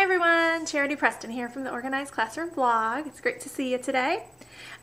Hi everyone, Charity Preston here from the Organized Classroom blog. It's great to see you today.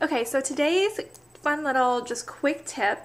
Okay, so today's fun little just quick tip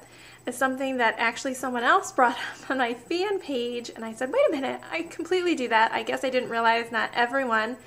is something that actually someone else brought up on my fan page and I said, wait a minute, I completely do that. I guess I didn't realize not everyone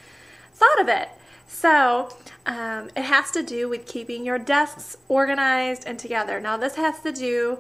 thought of it. So um, it has to do with keeping your desks organized and together. Now this has to do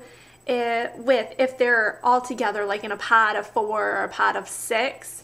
it, eh, with if they're all together like in a pod of four or a pod of six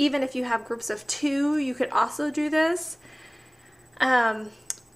even if you have groups of two, you could also do this. Um,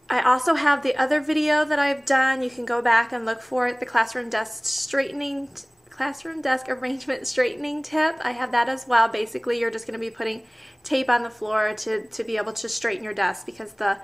I also have the other video that I've done. You can go back and look for it, the classroom desk straightening classroom desk arrangement straightening tip. I have that as well. Basically, you're just going to be putting tape on the floor to, to be able to straighten your desk because the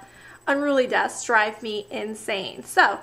unruly desks drive me insane. So,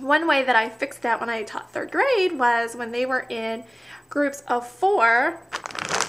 one way that I fixed that when I taught third grade was when they were in groups of four,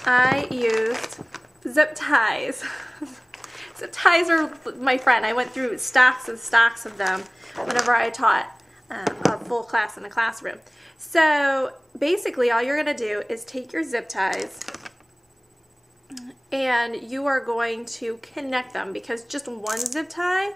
I used zip ties. zip ties are my friend. I went through stacks and stacks of them whenever I taught um, a full class in a classroom. So basically all you're going to do is take your zip ties and you are going to connect them because just one zip tie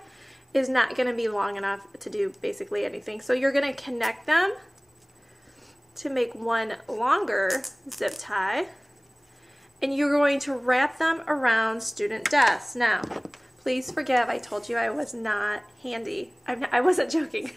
is not going to be long enough to do basically anything. So you're going to connect them to make one longer zip tie and you're going to wrap them around student desks. Now, please forgive, I told you I was not handy. I'm not, I wasn't joking.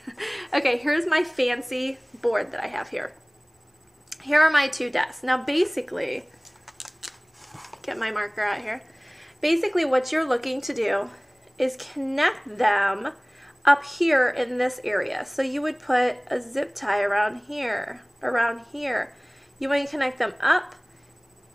okay, here's my fancy board that I have here. Here are my two desks. Now, basically, get my marker out here. Basically, what you're looking to do is connect them up here in this area. So you would put a zip tie around here, around here. You want to connect them up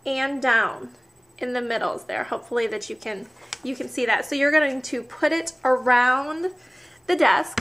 and down in the middles there. Hopefully that you can you can see that. So you're going to put it around the desk,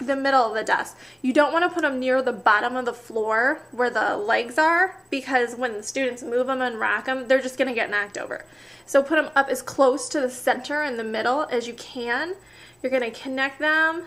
the middle of the desk. You don't want to put them near the bottom of the floor where the legs are because when the students move them and rock them, they're just going to get knocked over. So put them up as close to the center in the middle as you can. You're going to connect them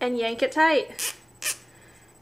and yank it tight.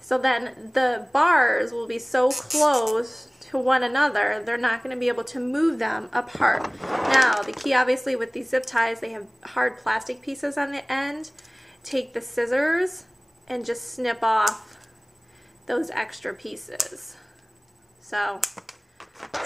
So then the bars will be so close to one another, they're not going to be able to move them apart. Now, the key obviously with these zip ties, they have hard plastic pieces on the end. Take the scissors and just snip off those extra pieces. So,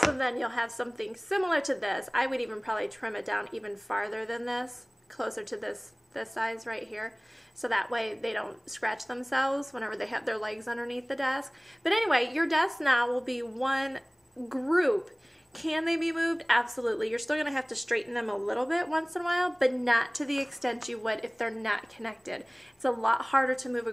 so then you'll have something similar to this. I would even probably trim it down even farther than this, closer to this, this size right here so that way they don't scratch themselves whenever they have their legs underneath the desk. But anyway, your desk now will be one group. Can they be moved? Absolutely. You're still going to have to straighten them a little bit once in a while, but not to the extent you would if they're not connected. It's a lot harder to move a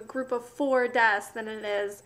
group of four desks than it is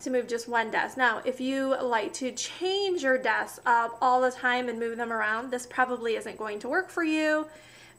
to move just one desk. Now, if you like to change your desks up all the time and move them around, this probably isn't going to work for you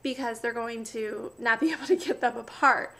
because they're going to not be able to get them apart.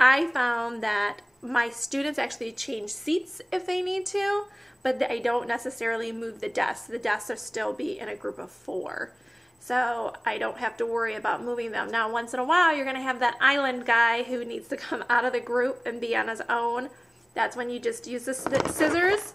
I found that my students actually change seats if they need to, but they don't necessarily move the desks. The desks will still be in a group of four. So I don't have to worry about moving them. Now, once in a while, you're going to have that island guy who needs to come out of the group and be on his own. That's when you just use the scissors,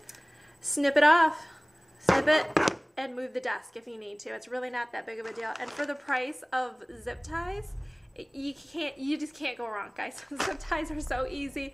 snip it off, snip it, and move the desk if you need to. It's really not that big of a deal. And for the price of zip ties, you can't you just can't go wrong, guys. zip ties are so easy.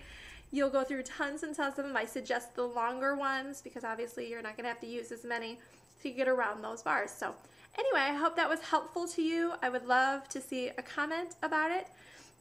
You'll go through tons and tons of them. I suggest the longer ones because obviously you're not going to have to use as many to get around those bars. So anyway, I hope that was helpful to you. I would love to see a comment about it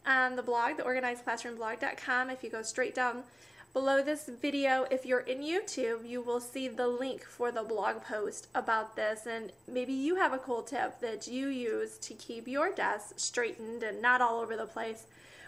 on the blog, the organizedclassroomblog.com. If you go straight down Below this video, if you're in YouTube, you will see the link for the blog post about this and maybe you have a cool tip that you use to keep your desk straightened and not all over the place.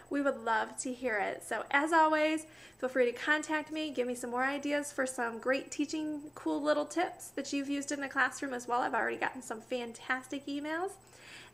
We would love to hear it. So as always, feel free to contact me, give me some more ideas for some great teaching cool little tips that you've used in the classroom as well. I've already gotten some fantastic emails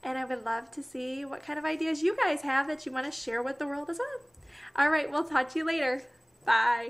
and I would love to see what kind of ideas you guys have that you want to share with the world as well. All right, we'll talk to you later. Bye.